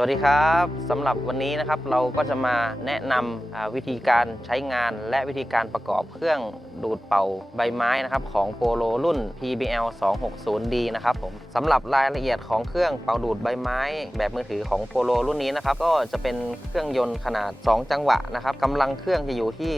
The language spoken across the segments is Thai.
สวัสดีครับสำหรับวันนี้นะครับเราก็จะมาแนะนำวิธีการใช้งานและวิธีการประกอบเครื่องดูดเป่าใบไม้นะครับของโปโลรุ่น PBL 260D นะครับผมสำหรับรายละเอียดของเครื่องเป่าดูดใบไม้ แบบมือถือของโปโลรุ่นนี้นะครับก็จะเป็นเครื่องยนต์ขนาด 2 จังหวะนะครับกำลังเครื่องจะอยู่ที่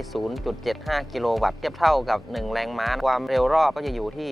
0.75 กิโลวัตต์เทียบเท่ากับ 1 แรงม้า ความเร็วรอบก็จะอยู่ที่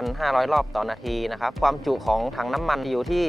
7,500 รอบต่อนาทีนะครับความจุของถังน้ำมันอยู่ที่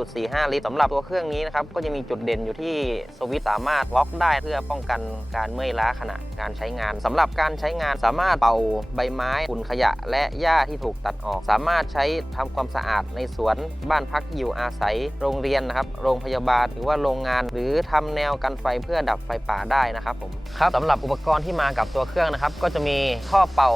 0.45 ลิตรสำหรับตัวเครื่องนี้นะครับก็จะมีจุดเด่นอยู่ที่สวิตสามารถล็อกได้เพื่อป้องกันการเมื่อยล้าขณะการใช้งานสำหรับการใช้งานสามารถเป่าใบไม้ฝุ่นขยะ และหญ้าที่ถูกตัดออก สามารถใช้ทำความสะอาดในสวนบ้านพักอยู่อาศัยโรงเรียนนะครับโรงพยาบาลหรือว่าโรงงาน หรือทำแนวกันไฟเพื่อดับไฟป่าได้นะครับผมครับสำหรับอุปกรณ์ที่มากับตัวเครื่องนะครับก็จะมีท่อเป่า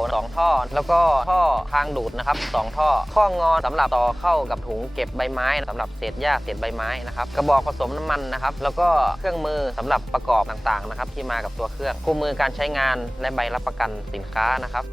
2 ท่อ แล้วก็ท่อทางดูดนะครับสองท่อข้องอนสำหรับต่อเข้ากับถุงเก็บใบไม้สำหรับเศษหญ้าเศษใบไม้นะครับกระบอกผสมน้ำมันนะครับ แล้วก็เครื่องมือสำหรับประกอบต่างๆนะครับที่มากับตัวเครื่องคู่มือการใช้งานและใบรับประกันสินค้านะครับ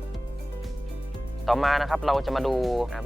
ต่อมานะครับเราจะมาดู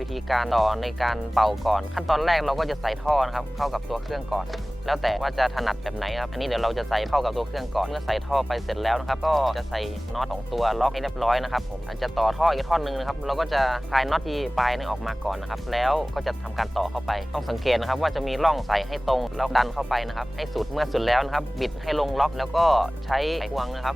วิธีการต่อในการเป่าก่อน ขั้นตอนแรกเราก็จะใส่ท่อนะครับเข้ากับตัวเครื่องก่อน แล้วแต่ว่าจะถนัดแบบไหนครับอันนี้เดี๋ยวเราจะใส่เข้ากับตัวเครื่องก่อนเมื่อใส่ท่อไปเสร็จแล้วนะครับก็จะใส่น็อตของตัวล็อกให้เรียบร้อยนะครับผมอาจจะต่อท่ออีกท่อนหนึงนะครับเราก็จะคลายน็อตที่ปลายนี้ออกมาก่อนนะครับแล้วก็จะทำการต่อเข้าไป ต้องสังเกตนะครับว่าจะมีร่องใส่ให้ตรงแล้วดันเข้าไปนะครับให้สุดเมื่อสุดแล้วนะครับบิดให้ลงล็อกแล้วก็ใช้ไขควงนะครับ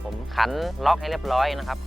ผมขันล็อกให้เรียบร้อยนะครับ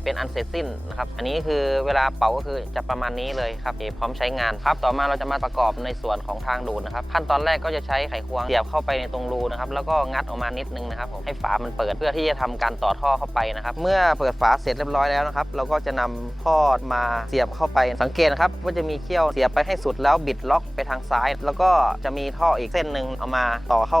เป็นอันเสร็จสิ้นนะครับอันนี้คือเวลาเป่าก็คือจะประมาณนี้เลยครับพร้อมใช้งานครับต่อมาเราจะมาประกอบในส่วนของทางดูดนะครับขั้นตอนแรกก็จะใช้ไขควงเสียบเข้าไปในตรงรูนะครับแล้วก็งัดออกมานิดนึงนะครับผมให้ฝามันเปิดเพื่อที่จะทำการต่อท่อเข้าไปนะครับเมื่อเปิดฝาเสร็จเรียบร้อยแล้วนะครับเราก็จะนำท่อมาเสียบเข้าไปสังเกตนะครับว่าจะมีเขี้ยวเสียบไปให้สุดแล้วบิดล็อกไปทางซ้าย แล้วก็จะมีท่ออีกเส้นหนึ่งเอามาต่อเข้า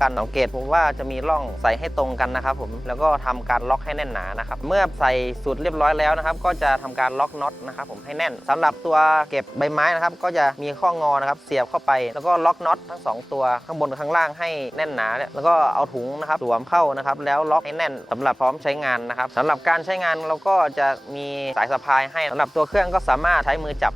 กันสังเกตผมว่าจะมีร่องใส่ให้ตรงกันนะครับผมแล้วก็ทำการล็อกให้แน่นหนานะครับเมื่อใส่สุดเรียบร้อยแล้วนะครับ ก็จะทำการล็อกน็อตนะครับผมให้แน่นสำหรับตัวเก็บใบไม้นะครับ ก็จะมีข้องอนะครับเสียบเข้าไป แล้วก็ล็อกน็อตทั้งสองตัวข้างบนกับข้างล่างให้แน่นหนาแล้วก็เอาถุงนะครับสวมเข้านะครับแล้วล็อกให้แน่นสำหรับพร้อมใช้งานนะครับสำหรับการใช้งานเราก็จะมีสายสะพายให้สำหรับตัวเครื่องก็สามารถใช้มือจับ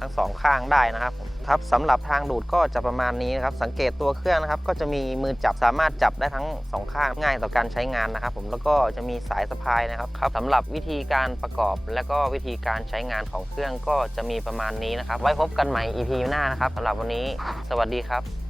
ทั้งสองข้างได้นะครับผม ครับสำหรับทางดูดก็จะประมาณนี้นะครับสังเกตตัวเครื่องนะครับ ก็จะมีมือจับสามารถจับได้ทั้งสองข้างง่ายต่อการใช้งานนะครับ ผมแล้วก็จะมีสายสะพายนะครับครับสำหรับวิธีการประกอบ และก็วิธีการใช้งานของเครื่องก็จะมีประมาณนี้นะครับ ไว้พบกันใหม่ EP หน้านะครับสำหรับวันนี้ สวัสดีครับ